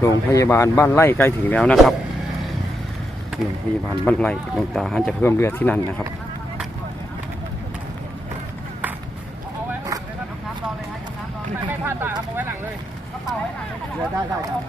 โรงพยาบาลบ้านไร่ใกล้ถึงแล้วนะครับโรงพยาบาลบ้านไร่หลวงตาท่านจะเพิ่มเลือดที่นั่นนะครับได้ได้ครับ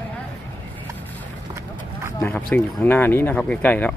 นะครับ ซึ่งอยู่ข้างหน้านี้นะครับใกล้ๆแล้ว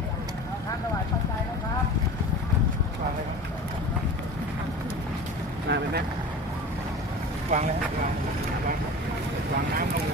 มาเป็นแม่วางเลยวางวางวางน้ำลง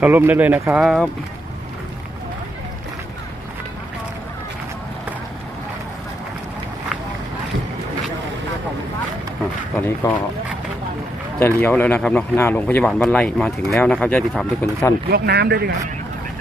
เลยเข้าร่มได้เลยนะครับอะตอนนี้ก็จะเลี้ยวแล้วนะครับเนาะหน้าโรงพยาบาลบ้านไร่มาถึงแล้วนะครับญาติธรรมทุกคนทุกท่านยกน้ำด้วยดีครับ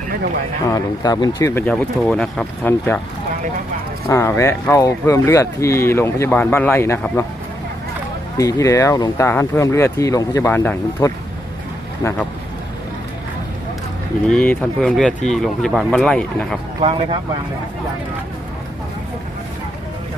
ไม่ถวายน้ำอ่าหลวงตาบุญชื่นปัญญาพุทโธนะครับ ท่านจะวางเลยครับวางเลยอ่าแวะเข้าเพิ่มเลือดที่โรงพยาบาลบ้านไร่นะครับเนาะปีที่แล้วหลวงตาท่านเพิ่มเลือดที่โรงพยาบาลด่านขุนทดนะครับ ทีนี้ท่านเพิ่มเลือดที่โรงพยาบาลบ้านไร่นะครับ วางเลยครับวางเลยครับวางเลย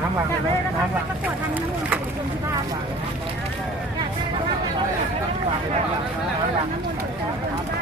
น้ำวางเลยนะน้ำวางประกวดทำน้ำมันต์ของคนที่บ้าน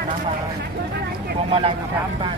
น้ำวางพวงมาลัยอยู่ช้ำบ้าน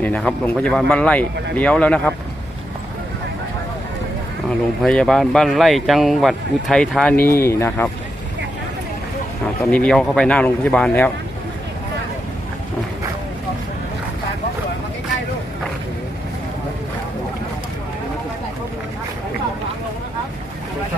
นี่นะครับโรงพยาบาลบ้านไร่เลี้ยวแล้วนะครับอ่าโรงพยาบาลบ้านไร่จังหวัดอุทัยธานีนะครับอา ตอนนี้เลี้ยวเข้าไปหน้าโรงพยาบาลแล้ว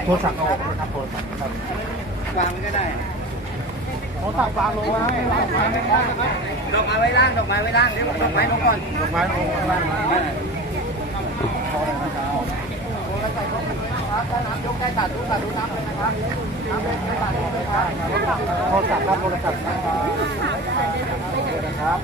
โทรศัพท์เอาออกนะครับโทรศัพท์ครับวางก็ได้โทรศัพท์วางลงมาให้วางไว้ไม่ได้นะดอกไม้ไว้ล่างดอกไม้ไว้ล่างเดี๋ยวดอกไม้ลงก่อนดอกไม้ลงข้างล่างนะยกได้ตัดรูปตัดรูปน้ำเลยนะครับน้ำเลยไม่ตัดรูป โทรศัพท์ครับโทรศัพท์นะครับ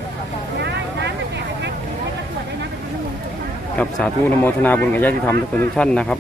น้ำมันแจกไปแพ็คให้ประกวดได้นะเป็นน้ำมันต์กับสาธุอนโมทนาบุญกับญาติธรรมทุกคนทุกท่านนะครับ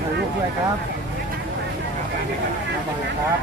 ถ่ายรูปด้วยครับระวังครับ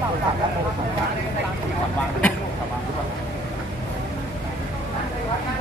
ไปวัดนั้น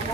วั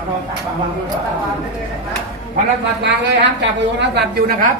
นรับพนักสัตว์วางเลยห้ามจับไปพนักสัตว์อยู่นะครับ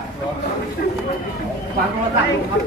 วางโทรศัพท์อยู่ครับ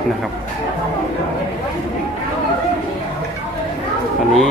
วันะครับตอนนี้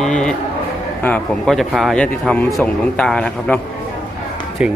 ผมก็จะพาญาติธรรมส่งหลวงตานะครับเนาะถึง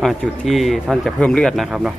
อ่าจุดที่ท่านจะเพิ่มเลือดนะครับเนาะ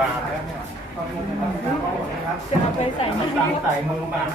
บาทแล้วเนี่ยจะเอาไปใส่มือใส่มือบาท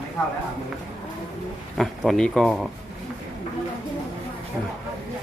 ไม่เข้าแล้วมือ อะตอนนี้ก็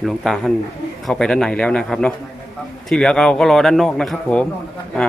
หลวงตาท่านเข้าไปด้านในแล้วนะครับเนาะที่เหลือเราก็รอด้านนอกนะครับ ผมอ่า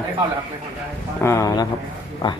อ่านะครับอะ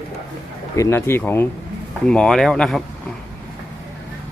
เป็นหน้าที่ของคุณหมอแล้วนะครับ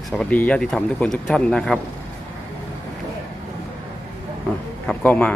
สวัสดีญาติธรรมทุกคนทุกท่านนะครับครับก็มา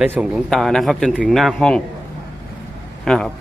ได้ส่งหลวงตานะครับ จนถึงหน้าห้องนะครับ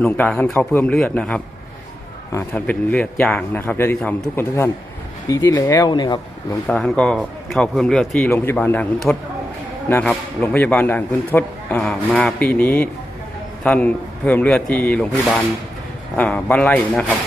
หลวงตาท่านเข้าเพิ่มเลือดนะครับ ท่านเป็นเลือดจางนะครับญาติธรรมทุกคนทุกท่านปีที่แล้วเนี่ยครับหลวงตาท่านก็เข้าเพิ่มเลือดที่โรงพยาบาลด่านขุนทดนะครับโรงพยาบาลด่านขุนทดมาปีนี้ ท่านเพิ่มเลือดที่โรงพยาบาลบ้านไร่นะครับ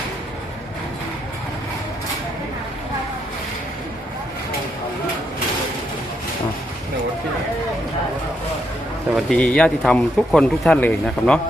สวัสดีญาติธรรมทุกคนทุกท่านเลยนะครับเนาะ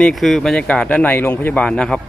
นี่คือบรรยากาศด้านในโรงพยาบาลนะครับ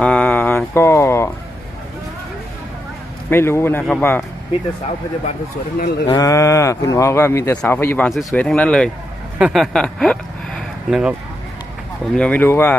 อ่าก็ไม่รู้นะครับว่ามีแต่สาวพยาบาลสวยๆทั้งนั้นเลยอ่าคุณหมอก็มีแต่สาวพยาบาลสวยๆทั้งนั้นเลย นะครับ ผมยังไม่รู้ว่า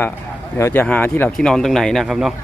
เดี๋ยวจะหาที่หลับที่นอนตรงไหนนะครับเนาะ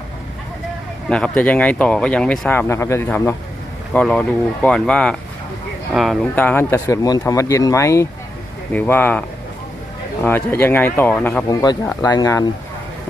นะครับ จะยังไงต่อก็ยังไม่ทราบนะครับญาติธรรมเนาะก็รอดูก่อนว่าอ่าหลวงตาท่านจะสวดมนต์ทำวัดเย็นไหมหรือว่าอ่าจะยังไงต่อนะครับ ผมก็จะรายงาน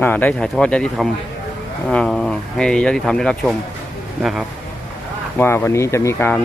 อ่าได้ถ่ายทอดญาติธรรมอ่า ให้ญาติธรรมได้รับชมนะครับ ว่าวันนี้จะมีการ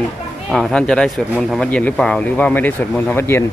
ท่านจะได้สวดมนต์ธรรมวัดเย็นหรือเปล่า หรือว่าไม่ได้สวดมนต์ธรรมวัดเย็น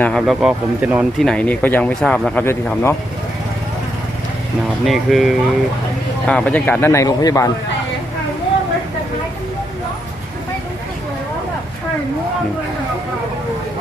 นะครับ แล้วก็ผมจะนอนที่ไหนนี่ก็ยังไม่ทราบนะครับญาติธรรมเนาะนะครับนี่คือบรรยากาศด้านในโรงพยาบาล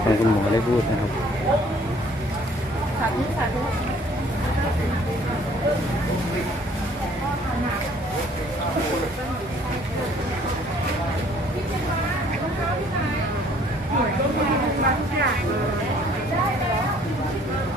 ทางคุณหมอได้พูดนะครับ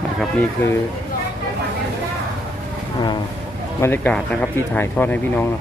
นะครับนี่คือบรรยากาศนะครับที่ถ่ายทอดให้พี่น้องเรา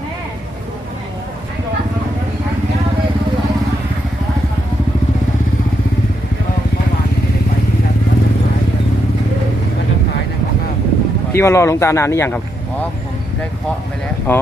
พี่มารอหลวงตานานหรือยังครับอ๋อผ ได้เคาะไปแล้วอ๋อ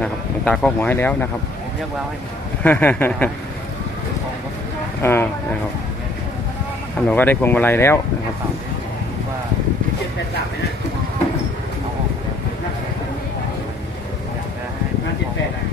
นะครับหลวงตาข้อหัวให้แล้วนะครับผมเรียกว่าให้อ่านะครับท่านบอกว่าได้พวงมาลัยแล้วนะครับว่าเป็นหลักไหมนะเอาออกมาจิตแปดอะ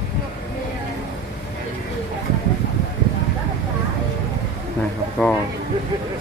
นะครับก็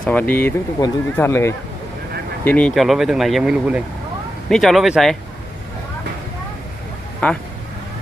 สวัสดีทุกทุกๆคนทุกทุกๆท่านเลย ที่นี่จอดรถไว้ตรงไหนยังไม่รู้เลย นี่จอดรถไปใส่อะ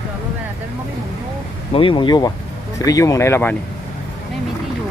จอดรถไปนะแต่ไม่มีหมุนยู มันมีหมองอยู่ป่ะสิไปอยู่หมองไหนละบานนี่ ไม่มีที่อยู่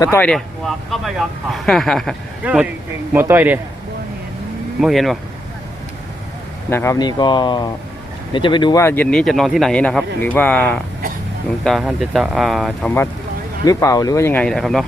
ตะต้อยเด้หัวก็ไม่ยอมถอดหมดหมดต้อยเด้บัวเห็นไม่เห็นป่ะนะครับ นี่ก็ เดี๋ยวจะไปดูว่าเย็นนี้จะนอนที่ไหนนะครับ หรือว่าหลวงตาท่านจะจะอ่าทำวัดหรือเปล่าหรือว่ายังไงนะครับเนาะ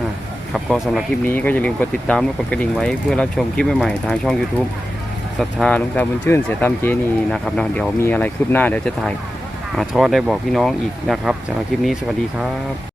อ่าครับก็สำหรับคลิปนี้ก็อย่าลืมกดติดตามและกดกระดิ่งไว้เพื่อรับชมคลิปใหม่ๆทางช่อง YouTube ศรัทธาหลวงตาบุญชื่นเสียตามเจนีนะครับเนาะเดี๋ยวมีอะไรคืบหน้าเดี๋ยวจะถ่ายทอดได้บอกพี่น้องอีกนะครับสำหรับคลิปนี้สวัสดีครับ